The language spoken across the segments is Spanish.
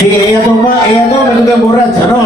Sí, ella toma, ella toma tú te emborracha, ¿no?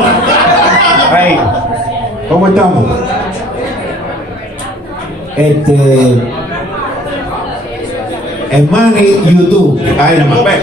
Ahí. ¿Cómo estamos? Este. Hermano, YouTube. Ahí nomás. Ven.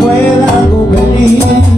pueda convenir.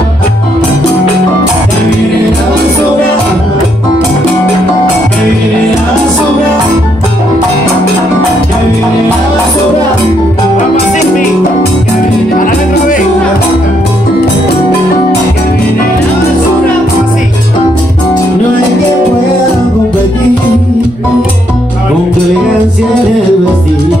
to see